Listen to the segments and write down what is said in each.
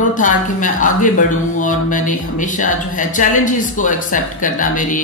मोटो था कि मैं आगे बढ़ूं और मैंने हमेशा जो है चैलेंजेस को एक्सेप्ट करना मेरी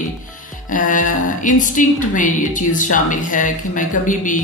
इंस्टिंक्ट में ये चीज़ शामिल है कि मैं कभी भी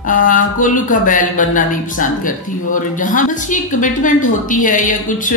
आ, कोल्लू का बैल बनना नहीं पसंद करती और जहाँ बस ये कमिटमेंट होती है या कुछ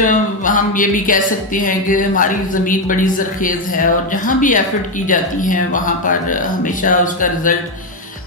हम ये भी कह सकते हैं कि हमारी ज़मीन बड़ी जरखेज है और जहाँ भी एफर्ट की जाती है वहाँ पर हमेशा उसका रिज़ल्ट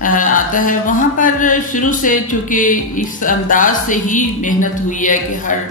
आता है वहाँ पर शुरू से चूँकि इस अंदाज से ही मेहनत हुई है कि हर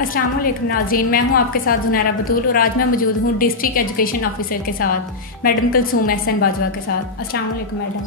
अस्सलाम वालेकुम नाजरीन मैं हूँ आपके साथ जुनैरा बतूल और आज मैं मौजूद हूँ डिस्ट्रिक्ट एजुकेशन ऑफिसर के साथ मैडम कलसूम एहसन बाजवा के साथ। अस्सलाम वालेकुम मैडम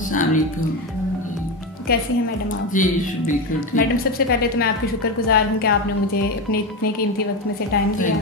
कैसी हैं मैडम आप? जी बिल्कुल मैडम सबसे पहले तो मैं आपकी शुक्रगुजार हूँ कि आपने मुझे अपने इतने कीमती वक्त में से टाइम दिया।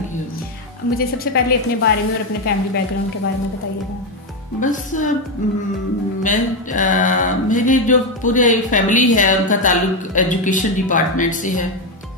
मुझे सबसे पहले अपने बारे में और अपने फैमिली बैकग्राउंड के बारे में बताइएगा। बस मैं आ, मेरी जो पूरे फैमिली है उनका ताल्लुक एजुकेशन डिपार्टमेंट से है।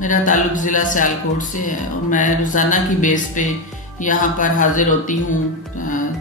मेरा ताल्लुक ज़िला सियालकोट से है और मैं रोज़ाना की बेस पे यहाँ पर हाजिर होती हूँ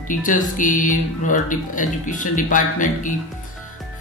टीचर्स की और एजुकेशन डिपार्टमेंट की।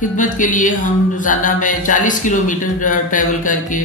खिदमत के लिए हम रोज़ाना में 40 किलोमीटर ट्रैवल करके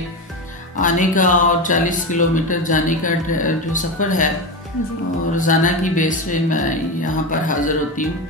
आने का और 40 किलोमीटर जाने का जो सफ़र है और रोज़ाना की बेस पे मैं यहाँ पर हाजिर होती हूँ।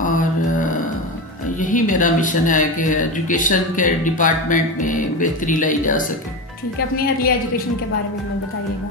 और यही मेरा मिशन है कि एजुकेशन के डिपार्टमेंट में बेहतरी लाई जा सके। ठीक है अपनी अर्ली एजुकेशन के बारे में बताइएगा।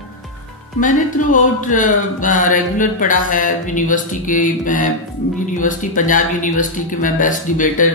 मैंने थ्रू आउट रेगुलर पढ़ा है यूनिवर्सिटी के मैं यूनिवर्सिटी पंजाब यूनिवर्सिटी के मैं बेस्ट डिबेटर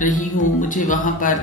रही हूँ। मुझे वहाँ पर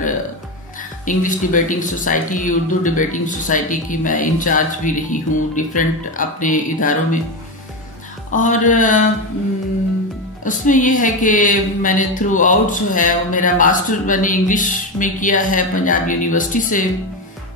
English debating society Urdu debating society की मैं इंचार्ज भी रही हूँ डिफरेंट अपने इदारों में। और उसमें यह है कि मैंने थ्रू आउट जो है, वो मेरा मास्टर मैंने इंग्लिश में किया है, पंजाब यूनिवर्सिटी से।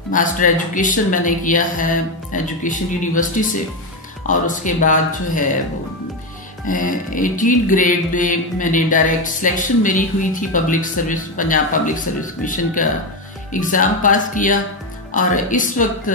मास्टर एजुकेशन मैंने किया है एजुकेशन यूनिवर्सिटी से। और उसके बाद जो है, वो एटीन ग्रेड में मैंने डायरेक्ट सिलेक्शन मेरी हुई थी public service Punjab public service commission का। एग्ज़ाम पास किया और इस वक्त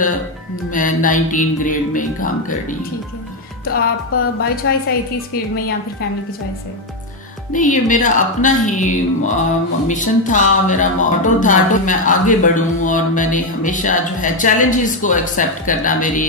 मैं नाइनटीन ग्रेड में काम कर रही हूँ। तो आप बाई चॉइस आई थी इस फ़ील्ड में या फिर फैमिली की चॉइस है? नहीं ये मेरा अपना ही मिशन था मेरा मोटो था कि मैं आगे बढ़ूं और मैंने हमेशा जो है चैलेंजेस को एक्सेप्ट करना मेरी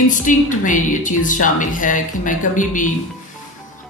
इंस्टिंक्ट में ये चीज़ शामिल है कि मैं कभी भी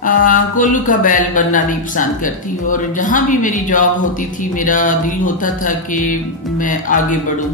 कोल्लू का बैल बनना नहीं पसंद करती और जहाँ भी मेरी जॉब होती थी, मेरा दिल होता था कि मैं आगे बढ़ूँ।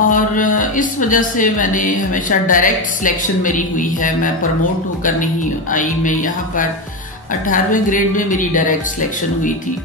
और इस वजह से मैंने हमेशा डायरेक्ट सिलेक्शन मेरी हुई है। मैं प्रमोट होकर नहीं आई। मैं यहाँ पर अठारहवें ग्रेड में मेरी डायरेक्ट सिलेक्शन हुई थी।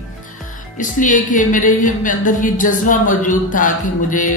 इसलिए कि मेरे अंदर ये जज्बा मौजूद था कि मुझे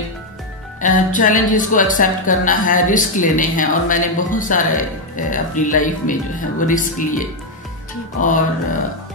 चैलेंजेस को एक्सेप्ट करना है रिस्क लेने हैं और मैंने बहुत सारे अपनी लाइफ में जो है वो रिस्क लिए और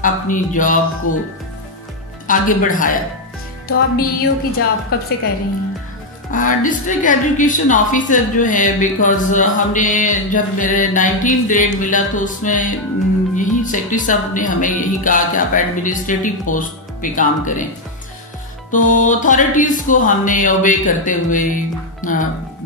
अपनी जॉब को आगे बढ़ाया। तो आप बीईओ की जॉब कब से कर रही हैं? डिस्ट्रिक्ट एजुकेशन ऑफिसर जो है बिकॉज़ हमने जब मेरे 19 ग्रेड मिला तो उसमें यही सेक्रेटरी साहब ने हमें यही कहा कि आप एडमिनिस्ट्रेटिव पोस्ट पे काम करें। तो अथॉरिटीज को हमने ओबे करते हुए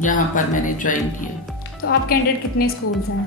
यहाँ पर मैंने ज्वाइन किया। तो आपके अंडर कितने स्कूल्स हैं?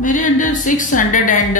मेरे under six hundred and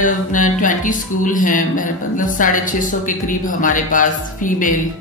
twenty school हैं। मतलब साढ़े छः सौ के करीब हमारे पास फीमेल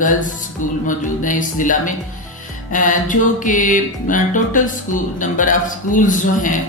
गर्ल्स स्कूल मौजूद हैं इस जिला में। जो कि total school number of schools जो हैं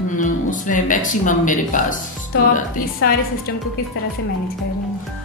हम्म, उसमें मैक्सिमम मेरे पास तो आप इस सारे सिस्टम को किस तरह से मैनेज कर रहे हैं?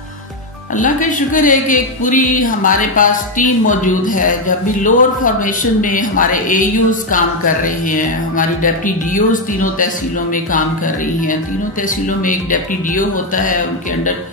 अल्लाह का शुक्र है कि एक पूरी हमारे पास टीम मौजूद है। जब भी लोअर फॉर्मेशन में हमारे एयूज काम कर रहे हैं, हमारी डेप्टी डीओज तीनों तहसीलों में काम कर रही हैं। तीनों तहसीलों में एक डेप्टी डीओ होता है, उनके अंडर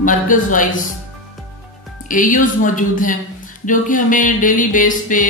मरकज वाइज एयूज मौजूद हैं, जो कि हमें डेली बेस पे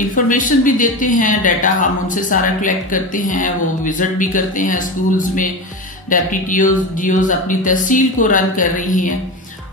इंफॉर्मेशन भी देते हैं डाटा हम उनसे सारा कलेक्ट करते हैं, वो विज़िट भी करते हैं स्कूल्स में। डेप्टी टीओज डीओज अपनी तहसील को रन कर रही हैं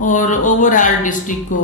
और ओवरऑल डिस्ट्रिक्ट को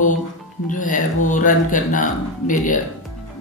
जो है वो रन करना मेरे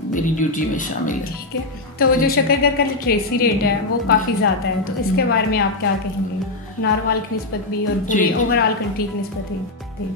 मेरी ड्यूटी में शामिल है। ठीक है। तो वो जो शकरगर का लिटरेसी रेट है वो काफ़ी ज़्यादा है। तो इसके बारे में आप क्या कहेंगे? नारवाल की नस्बत भी और पूरी ओवरऑल कंट्री की नस्बत भी।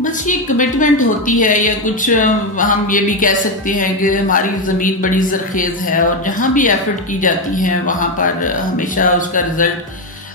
बस ये कमिटमेंट होती है या कुछ हम ये भी कह सकते हैं कि हमारी ज़मीन बड़ी जरखेज है और जहाँ भी एफर्ट की जाती है वहाँ पर हमेशा उसका रिज़ल्ट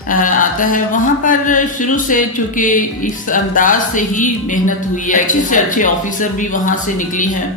आता है। वहाँ पर शुरू से चूँकि इस अंदाज से ही मेहनत हुई है अच्छे से अच्छे ऑफिसर भी वहाँ से निकली हैं।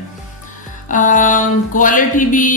क्वालिटी भी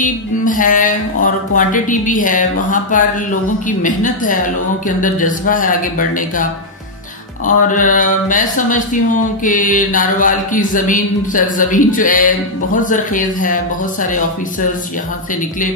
है और क्वांटिटी भी है। वहाँ पर लोगों की मेहनत है लोगों के अंदर जज्बा है आगे बढ़ने का। और मैं समझती हूँ कि नारवाल की ज़मीन सरजमीन जो है बहुत जरखेज है। बहुत सारे ऑफिसर्स यहाँ से निकले।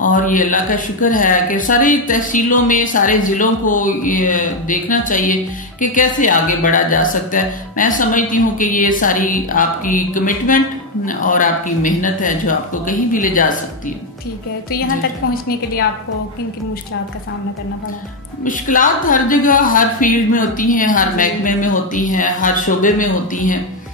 और ये अल्लाह का शुक्र है कि सारी तहसीलों में सारे ज़िलों को ये देखना चाहिए कि कैसे आगे बढ़ा जा सकता है। मैं समझती हूँ कि ये सारी आपकी कमिटमेंट और आपकी मेहनत है जो आपको कहीं भी ले जा सकती है। ठीक है तो यहाँ तक पहुँचने के लिए आपको किन किन मुश्किल का सामना करना पड़ा? मुश्किल हर जगह हर फ़ील्ड में होती हैं हर महकमे में होती हैं हर शोबे में होती हैं।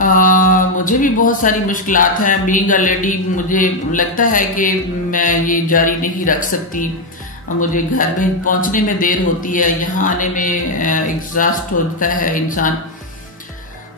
आ, मुझे भी बहुत सारी मुश्किल हैं। बींग अ लेडी मुझे लगता है कि मैं ये जारी नहीं रख सकती। मुझे घर में पहुँचने में देर होती है। यहाँ आने में एग्जास्ट होता है इंसान।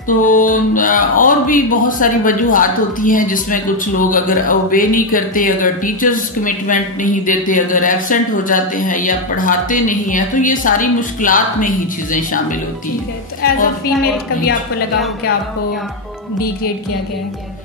तो और भी बहुत सारी वजूहत होती हैं जिसमें कुछ लोग अगर ओबे नहीं करते अगर टीचर्स कमिटमेंट नहीं देते अगर एबसेंट हो जाते हैं या पढ़ाते नहीं है तो ये सारी मुश्किल में ही चीज़ें शामिल होती हैं। तो एज अ फीमेल कभी आपको लगा हो कि आपको डिग्रेड किया गया है?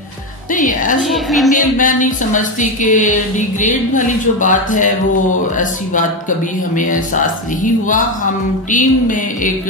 नहीं अ फीमेल मैं नहीं समझती कि डिग्रेड वाली जो बात है वो ऐसी बात कभी हमें एहसास नहीं हुआ। हम टीम में एक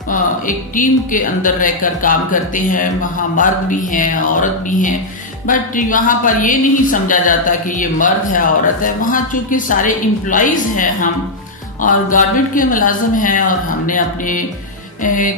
एक टीम के अंदर रहकर काम करते हैं, वहाँ मर्द भी हैं, औरत भी हैं। बट वहाँ पर ये नहीं समझा जाता कि ये मर्द है, औरत है। वहाँ चूँकि सारे एम्प्लॉज हैं हम, और गवर्नमेंट के मुलाजम हैं, और हमने अपने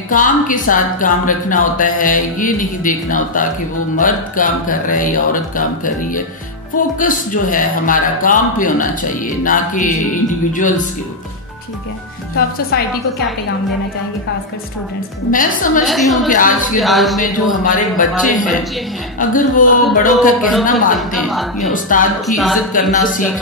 काम के साथ काम रखना होता है। ये नहीं देखना होता कि वो मर्द काम कर रहा है या औरत काम कर रही है। फोकस जो है हमारा काम पे होना चाहिए, ना कि इंडिविजुअल्स के ऊपर। ठीक है। तो आप सोसाइटी को क्या पैगाम देना चाहेंगे खासकर स्टूडेंट्स को? मैं समझती हूँ कि आज के दौर में जो हमारे बच्चे हैं अगर वो बड़ों का कहना मानते हैं या उस्ताद की इज़्ज़त करना सीख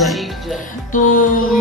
जाए तो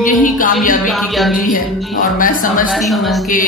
यही कामयाबी की कुंजी है। और मैं समझती हूँ कि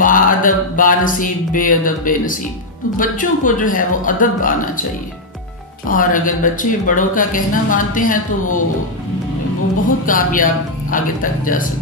बादब बानसीब बेअदब बेनसीब। तो बच्चों को जो है वो अदब आना चाहिए। और अगर बच्चे बड़ों का कहना मानते हैं तो वो वो बहुत कामयाब आगे तक जा सकते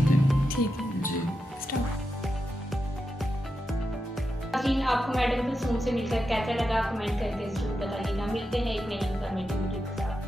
आपको मैडम को सोम से मिलकर कैसा लगा? कमेंट करके ज़रूर बताइएगा। मिलते हैं एक नई इंफॉर्मेटिव वीडियो के साथ।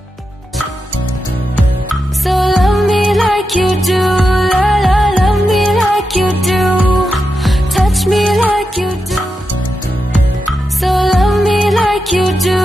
You do.